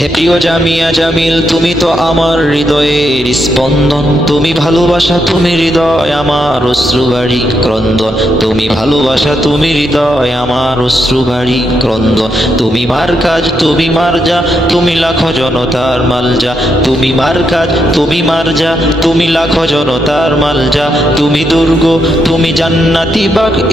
হে প্রিয় জামিয়া জামিল, তুমি তো আমার হৃদয়ের স্পন্দন। তুমি ভালোবাসা, তুমি হৃদয়, আমার অশ্রুবাড়ি ক্রন্দন। তুমি ভালোবাসা, তুমি হৃদয়, আমার অশ্রুবাড়ি ক্রন্দন। তুমি মার কাজ, তুমি মার যা, তুমি লাখো জনতার মাল যা। তুমি মার কাজ, তুমি মার যা, তুমি লাখো জনতার মাল যা। তুমি দুর্গ, তুমি জান্নাতি বাগ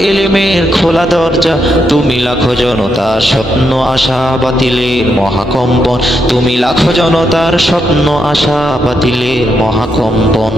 এলেমের খোলা দরজা। তুমি লাখো জনতার স্বপ্ন, আশা, বাতিলের মহাকম্পন। তুমি লাখো জনতার স্বপ্ন আশা বাতিলে মহাকম্পন।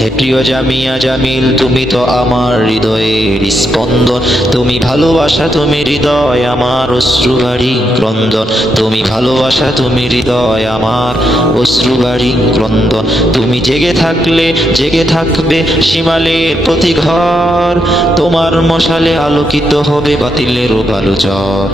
হে প্রিয় জামিয়া জামিল, তুমি তো আমার হৃদয়ের স্পন্দন। তুমি ভালোবাসা, তুমি হৃদয় আমার অশ্রুবাড়ি ক্রন্দন। তুমি ভালোবাসা, তুমি হৃদয় আমার অশ্রুবাড়ি ক্রন্দন। তুমি জেগে থাকলে, জেগে থাকবে সীমালের প্রতি ঘর তোমার মশালে আলোকিত হবে বাতিলের বালুচর।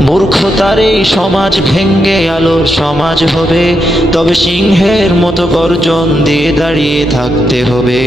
মূর্খতার এই সমাজ ভেঙ্গে আলোর সমাজ হবে, তবে সিংহের মতো গর্জন দিয়ে দাঁড়িয়ে থাকতে হবে।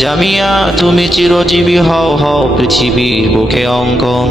জামিয়া, তুমি চিরজীবী হও হও পৃথিবীর বুকে অঙ্কন।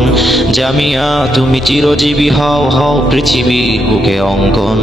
জামিয়া, তুমি চিরজীবী হও হও পৃথিবীর বুকে অঙ্কন।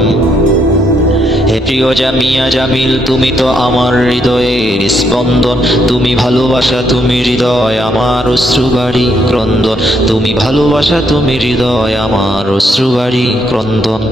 হে প্রিয় জামিয়া জামিল, তুমি তো আমার হৃদয়ের স্পন্দন। তুমি ভালোবাসা, তুমি হৃদয় আমার অশ্রুবাড়ি ক্রন্দন। তুমি ভালোবাসা, তুমি হৃদয় আমার অশ্রুবাড়ি ক্রন্দন।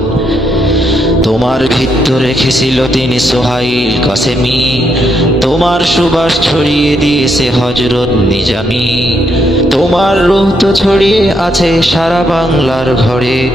তোমার ভিত্ত রেখেছিল তিনি সোহাইল কাসেমি। তোমার সুবাস ছড়িয়ে দিয়েছে হজরত নিজামি। তোমার রূহ তো ছড়িয়ে আছে সারা বাংলার ঘরে।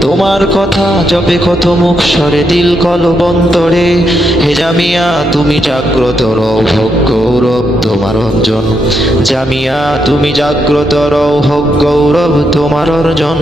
তোমার কথা জপে কত মুখ সরে দিল কলবন্তরে। জামিয়া, তুমি জাগ্রত রও ভোগ গৌরব তোমার অর্জন। জামিয়া, তুমি জাগ্রত রও ভোগ গৌরব তোমার অর্জন।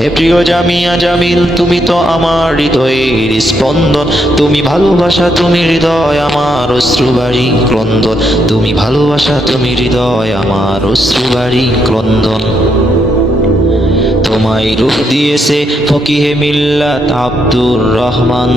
হে প্রিয় জামিয়া জামিল, তুমি তো আমার হৃদয়ের স্পন্দন। তুমি ভালোবাসা, তুমি হৃদয় আমার অশ্রুবাড়ি ক্রন্দন। তুমি ভালোবাসা, তুমি হৃদয় আমার অশ্রুবাড়ি ক্রন্দন। তোমায় রূপ দিয়েছে ফকিহে মিল্লাত আব্দুর রহমান।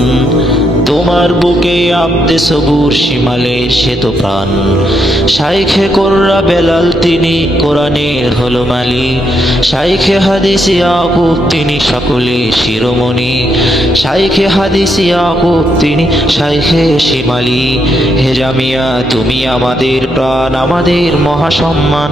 তোমার বুকে আব্দে সবুর সীমালে সে তো প্রাণ। শাইখে কোর্রা বেলাল তিনি কোরআনের হলো মালি। শাইখে হাদিস ইয়াকুব তিনি সকলে শিরোমণি। শাইখে হাদিস ইয়াকুব তিনি শাইখে শিমালি। হে জামিয়া, তুমি আমাদের প্রাণ, আমাদের মহাসম্মান।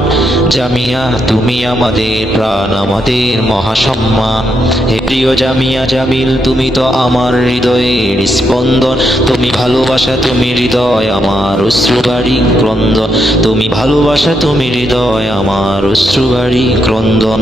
জামিয়া, তুমি আমাদের প্রাণ, আমাদের মহাসম্মান। হে প্রিয় জামিয়া জামিল, তুমি তো আমার হৃদয়ের স্পন্দন তুমি ভালোবাসা, তুমি হৃদয় আমার অশ্রুবাড়ি ক্রন্দন, তুমি ভালোবাসা, তুমি হৃদয় আমার অশ্রুবাড়ি ক্রন্দন।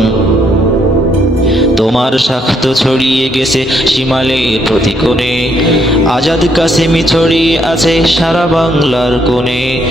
তোমার স্বার্থ ছড়িয়ে গেছে সীমালের প্রতি কোণে আজাদ কাসেমি ছড়িয়ে আছে সারা বাংলার কোণে।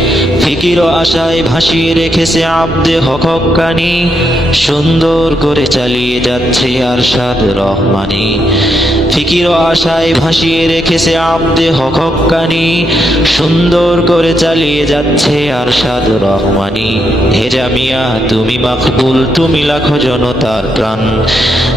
ফিকির আশায় ভাসিয়ে রেখেছে আব্দে হকানি। সুন্দর করে চালিয়ে যাচ্ছে আরশাদ রহমানি। ফিকির আশায় ভাসিয়ে রেখেছে আব্দে হকানি। সুন্দর করে চালিয়ে যাচ্ছে আরশাদ রহমানি। হেজামিয়া তুমি মাকবুল, তুমি লাখো জনতার প্রাণ।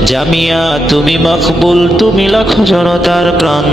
জামিয়া, তুমি মকবুল, তুমি লাখো জনতার প্রাণ।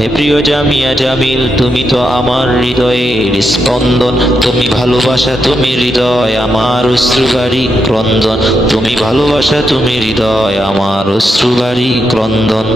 হে প্রিয় জামিয়া জামিল, তুমি তো আমার হৃদয়ের স্পন্দন। তুমি ভালোবাসা, তুমি হৃদয়, আমার অশ্রুবাড়ি ক্রন্দন। তুমি ভালোবাসা, তুমি হৃদয়, আমার অশ্রুবাড়ি ক্রন্দন।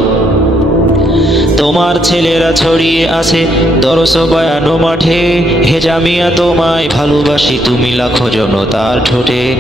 তোমার ছেলেরা ছড়িয়ে আছে। দরস বয়ানো মাঠে। হে জামিয়া, তোমায় ভালোবাসি তুমি লাখো জনতার ঠোঁটে।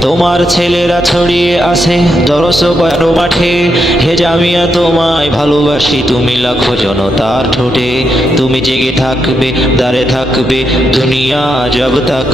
তোমার ছেলেরা ছড়িয়ে আছে। দরস বয়ানো মাঠে। হে জামিয়া, তোমায় ভালোবাসি তুমি লাখো জনতার ঠোঁটে। তুমি জেগে থাকবে দাঁড়ে থাকবে, দুনিয়া জব তাক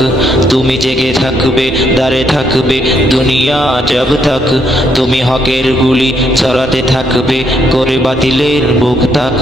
তুমি জেগে থাকবে দাঁড়ে থাকবে, দুনিয়া জব তাক তুমি হকের গুলি ছড়াতে থাকবে, করে বাতিলের বুক তাক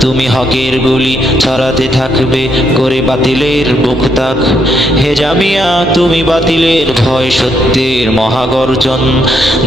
তুমি হকের গুলি ছড়াতে থাকবে করে বাতিলের বুক তাক। হে জামিয়া, তুমি বাতিলের ভয় সত্যের মহাগর্জন।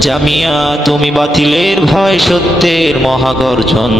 জামিয়া, তুমি বাতিলের ভয় সত্যের মহাগর্জন।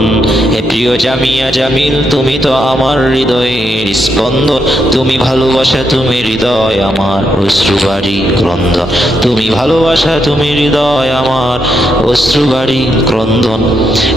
হে প্রিয় জামিয়া জামিল, তুমি তো আমার হৃদয়ের স্পন্দন। তুমি ভালোবাসা, তুমি হৃদয় আমার অশ্রুবাড়ি ক্রন্দন। তুমি ভালোবাসা, তুমি হৃদয় আমার অশ্রুবাড়ি ক্রন্দন।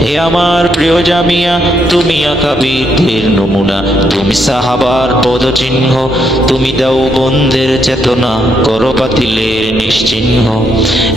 এ আমার প্রিয় জামিয়া তুমি আকাবিরদের নমুনা। তুমি সাহাবার পদচিহ্ন, তুমি দাও বন্ধের চেতনা, করো বাতিলের নিশ্চিহ্ন।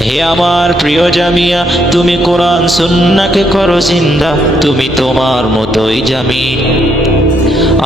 হে আমার প্রিয় জামিয়া, তুমি কোরআন সুন্নাকে করো জিন্দা, তুমি তোমার মতোই জামিন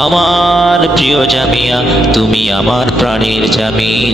আমার প্রিয় জামিয়া, তুমি আমার প্রাণের জামিন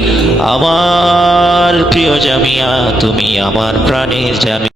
আমার প্রিয় জামিয়া, তুমি আমার প্রাণের জামিন